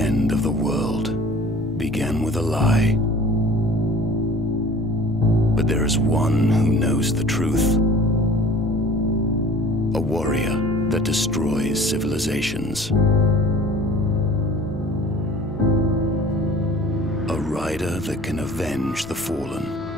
end of the world began with a lie. But there is one who knows the truth. A warrior that destroys civilizations. A rider that can avenge the fallen.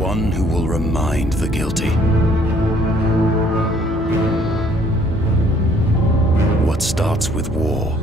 One who will remind the guilty. What starts with war